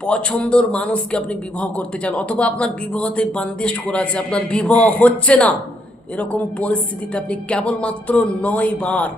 পছন্দর মানুষকে আপনি বিবাহ করতে চান, অথবা আপনার বিবাহতে বান্দিশ করা আছে, আপনার বিবাহ হচ্ছে না, এরকম পরিস্থিতিতে আপনি কেবলমাত্র নয় বার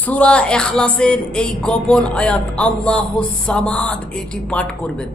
সুরা এখলাসের এই গোপন আয়াত, আল্লাহ সামাদ এটি পাঠ করবেন।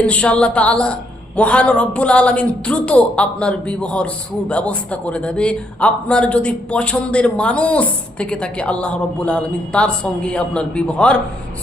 ইনশাল্লাহ তাআলা মহান রব্বুল আলমিন দ্রুত আপনার বিবাহর সুব্যবস্থা করে দেবে। আপনার যদি পছন্দের মানুষ থেকে থাকে, আল্লাহ রব্বুল আলমিন তার সঙ্গে আপনার বিবাহর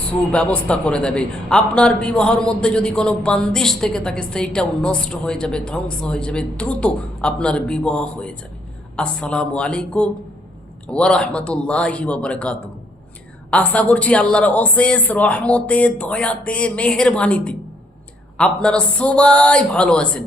সুব্যবস্থা করে দেবে। আপনার বিবাহর মধ্যে যদি কোনো বান্দিশ থেকে থাকে, সেইটাও নষ্ট হয়ে যাবে, ধ্বংস হয়ে যাবে, দ্রুত আপনার বিবাহ হয়ে যাবে। আসসালামু আলাইকুম ওয়ারহমতুল্লাহি বাবরকাত আশা করছি আল্লাহর অশেষ রহমতে, দয়াতে, মেহেরবানিতে আপনারা সবাই ভালো আছেন।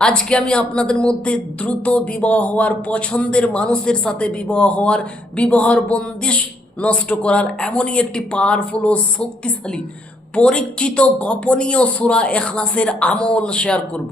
আজকে আমি আপনাদের মধ্যে দ্রুত বিবাহ হওয়ার, পছন্দের মানুষের সাথে বিবাহ হওয়ার, বিবাহর বন্দিশ নষ্ট করার এমনই একটি পাওয়ারফুল ও শক্তিশালী, পরীক্ষিত, গোপনীয় সুরা এখলাসের আমল শেয়ার করব।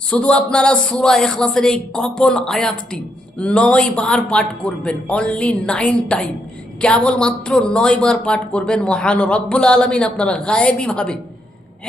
শুধু আপনারা সুরা এখলাসের এই গোপন আয়াতটি নয় বার পাঠ করবেন অনলি নাইন টাইম কেবলমাত্র নয় বার পাঠ করবেন মহান রব্বুল আলমিন আপনারা গায়েবীভাবে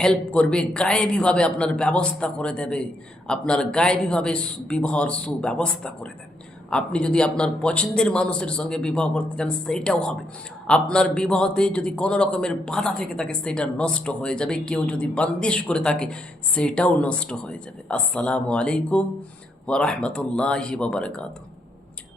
হেল্প করবে, গায়েবীভাবে আপনার ব্যবস্থা করে দেবে, আপনার গায়েবীভাবে বিবাহর সুব্যবস্থা করে দেবে। আপনি যদি আপনার পছন্দের মানুষের সঙ্গে বিবাহ করতে চান সেইটাও হবে। আপনার বিবাহতে যদি কোনো রকমের বাধা থেকে থাকে, সেটা নষ্ট হয়ে যাবে। কেউ যদি বান্দিশ করে থাকে, সেটাও নষ্ট হয়ে যাবে। আসসালামু আলাইকুম ওরহমতুল্লাহি বাবরকাত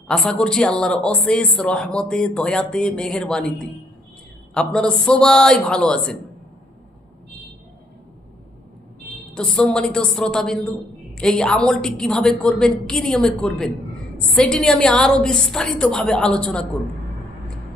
আশা করছি আল্লাহর অশেষ রহমতে, দয়াতে, মেহেরবানিতে আপনারা সবাই ভালো আছেন। তো সম্মানিত শ্রোতাবিন্দু, এই আমলটি কীভাবে করবেন, কি নিয়মে করবেন, সেটি নিয়ে আমি আরও বিস্তারিতভাবে আলোচনা করব।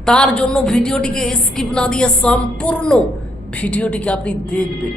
তার জন্য ভিডিওটিকে স্কিপ না দিয়ে সম্পূর্ণ ভিডিওটিকে আপনি দেখবেন।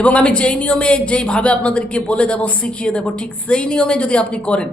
এবং আমি যেই নিয়মে, যেইভাবে আপনাদেরকে বলে দেব, শিখিয়ে দেব, ঠিক সেই নিয়মে যদি আপনি করেন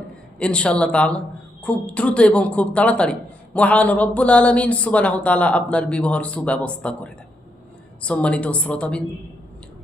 ইনশাল্লাহ তাআলা খুব দ্রুত এবং খুব তাড়াতাড়ি মহান রব্বুল আলমিন সুবানাহ তাআলা আপনার বিবাহর সুব্যবস্থা করে দেন। সম্মানিত শ্রোতাবিন্দু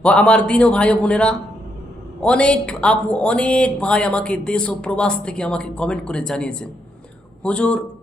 ও আমার দিন ও ভাই বোনেরা, অনেক আপু, অনেক ভাই আমাকে দেশ ও প্রবাস থেকে আমাকে কমেন্ট করে জানিয়েছেন। হুজুর,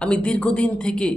আমি দীর্ঘদিন থেকে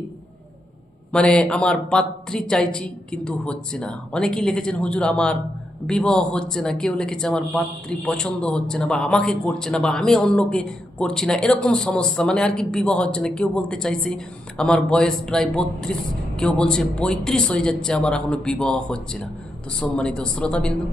মানে আমার পাত্রী চাইছি, কিন্তু হচ্ছে না। অনেকেই লিখেছেন, হুজুর, আমার বিবাহ হচ্ছে না। কেউ লিখেছে, আমার পাত্রী পছন্দ হচ্ছে না বা আমাকে করছে না বা আমি অন্যকে করছি না। এরকম সমস্যা মানে আর কি বিবাহ হচ্ছে না। কেউ বলতে চাইছে, আমার বয়স প্রায় বত্রিশ। কেউ বলছে, পঁয়ত্রিশ হয়ে যাচ্ছে, আমার এখনও বিবাহ হচ্ছে না। তো সম্মানিত শ্রোতাবিন্দু,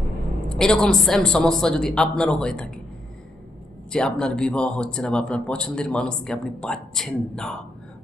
এরকম সেম সমস্যা যদি আপনারও হয়ে থাকে, যে আপনার বিবাহ হচ্ছে না বা আপনার পছন্দের মানুষকে আপনি পাচ্ছেন না,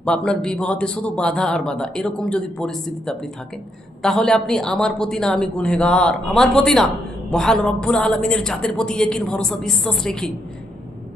বা আপনার বিবাহতে শুধু বাধা আর বাধা, এরকম যদি পরিস্থিতিতে আপনি থাকেন, তাহলে আপনি আমার প্রতি না, আমি গুনহেগার আমার প্রতি না, মহান রব্বুল আলমিনের জাতের প্রতি একিন ভরসা, বিশ্বাস রেখে,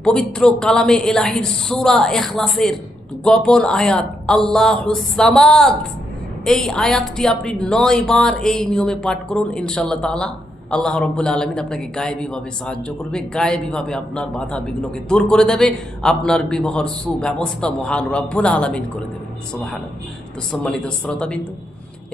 পবিত্র কালামে এলাহির সুরা এখলাসের গোপন আয়াত আল্লাহ সামাদ। এই আয়াতটি আপনি নয় বার এই নিয়মে পাঠ করুন? ইনশাল্লাহ তালা আল্লাহ রব্বুল আলমিন আপনাকে গায়েবীভাবে সাহায্য করবে, গায়েবীভাবে আপনার বাধা বিঘ্নকে দূর করে দেবে, আপনার বিবাহর সুব্যবস্থা মহান রব্বুল আলমিন করে দেবে। সোহান তো সম্মানিত শ্রোতাবিন্দু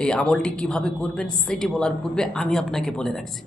এই আমলটি কীভাবে করবেন সেটি বলার পূর্বে আমি আপনাকে বলে রাখছি।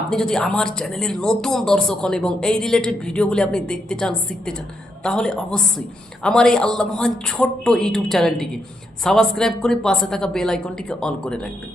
আপনি যদি আমার চ্যানেলের নতুন দর্শক হন এবং এই রিলেটেড ভিডিওগুলি আপনি দেখতে চান, শিখতে চান, তাহলে অবশ্যই আমার এই আল্লাহ মহান ছোট্ট ইউটিউব চ্যানেলটিকে সাবস্ক্রাইব করে পাশে থাকা বেল আইকনটিকে অন করে রাখবেন।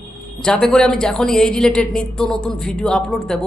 যাতে করে আমি যখনই এই রিলেটেড নিত্য নতুন ভিডিও আপলোড দেব,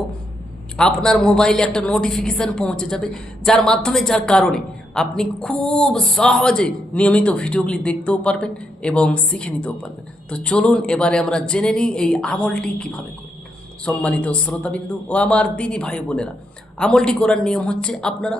আপনার মোবাইলে একটা নোটিফিকেশান পৌঁছে যাবে, যার মাধ্যমে, যার কারণে আপনি খুব সহজে নিয়মিত ভিডিওগুলি দেখতেও পারবেন এবং শিখে নিতেও পারবেন। তো চলুন এবারে আমরা জেনে নিই এই আমলটি কীভাবে করবেন সম্মানিত শ্রোতাবিন্দু ও আমার দিনী ভাই বোনেরা, আমলটি করার নিয়ম হচ্ছে আপনারা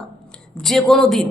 যে কোনো দিন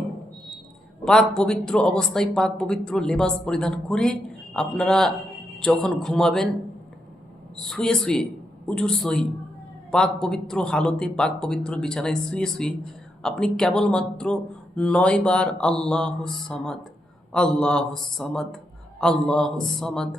পাক পবিত্র অবস্থায় পাক পবিত্র লেবাস পরিধান করে আপনারা যখন ঘুমাবেন, শুয়ে শুয়ে উজুর সহি, পাক পবিত্র হালতে, পাক পবিত্র বিছানায় শুয়ে শুয়ে আপনি কেবলমাত্র নয়বার আল্লাহ সামাদ আল্লাহ সামাদ আল্লাহ সামাদ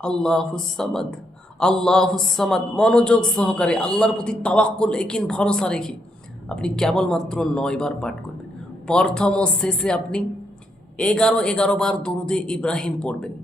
আল্লাহ সামাদ আল্লাহ সামাদ। মনোযোগ সহকারে আল্লাহর প্রতি তাওয়াক্কুল, একিন, ভরসা রেখে আপনি কেবলমাত্র নয়বার পাঠ করবেন। প্রথম ও শেষে আপনি এগারো এগারো বার দরুদে ইব্রাহিম পড়বেন।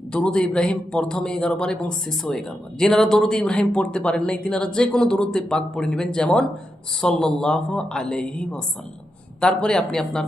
দরুদে ইব্রাহিম প্রথমে এগারো বার এবং শেষেও এগারো বার। যেনারা দরুদে ইব্রাহিম পড়তে পারেন নাই, তিনারা যে কোনো দরুদে পাক পড়ে নেবেন, যেমন সল্লাহ আলাইহি ওয়াসাল্লাম। তারপরে আপনি আপনার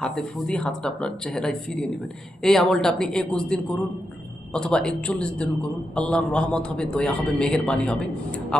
হাতে ফু দিয়ে হাতটা আপনার চেহারায় ফিরিয়ে নেবেন। এই আমলটা আপনি একুশ দিন করুন অথবা একচল্লিশ দিন করুন। আল্লাহর রহমত হবে, দয়া হবে, মেহেরবানি হবে।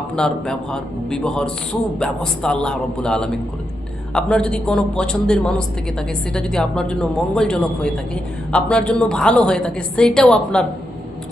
আপনার ব্যবহার, বিবাহর সুব্যবস্থা আল্লাহ রব্বুল আলমিন করে দিন আপনার যদি কোনো পছন্দের মানুষ থেকে থাকে, সেটা যদি আপনার জন্য মঙ্গলজনক হয়ে থাকে, আপনার জন্য ভালো হয়ে থাকে, সেইটাও আপনার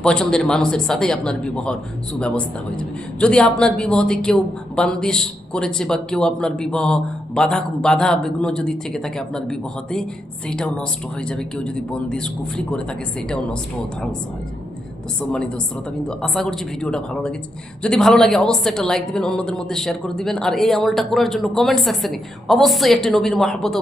পছন্দের মানুষের সাথেই আপনার বিবাহর সুব্যবস্থা হয়ে যাবে। যদি আপনার বিবাহতে কেউ বান্দিশ করেছে বা কেউ আপনার বিবাহ বাধা বাধা বিঘ্ন যদি থেকে থাকে আপনার বিবাহতে সেইটাও নষ্ট হয়ে যাবে। কেউ যদি বন্দিশ কুফরি করে থাকে সেইটাও নষ্ট ধ্বংস হয়ে যাবে। তো সম্মানিত শ্রোতাবিন্দু, আশা করছি ভিডিওটা ভালো লাগেছে। যদি ভালো লাগে অবশ্যই একটা লাইক দিবেন, অন্যদের মধ্যে শেয়ার করে দিবেন। আর এই আমলটা করার জন্য কমেন্ট সেকশনে অবশ্যই একটি নবীর মহাব্বত ও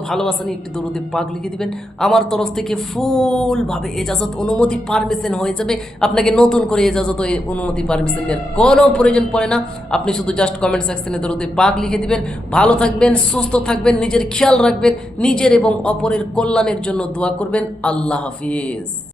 ভালোবাসা নিয়ে একটি দরুদে পাক লিখে দিবেন। আমার তরফ থেকে ফুলভাবে এজাজত অনুমতি পারমিশন হয়ে যাবে। আপনাকে নতুন করে এজাজত অনুমতি পারমিশন নেওয়ার কোনো প্রয়োজন পড়ে না। আপনি শুধু জাস্ট কমেন্ট সেকশনে দরুদে পাক লিখে দিবেন। ভালো থাকবেন, সুস্থ থাকবেন, নিজের খেয়াল রাখবেন, নিজের এবং অপরের কল্যাণের জন্য দোয়া করবেন। আল্লাহ হাফিজ।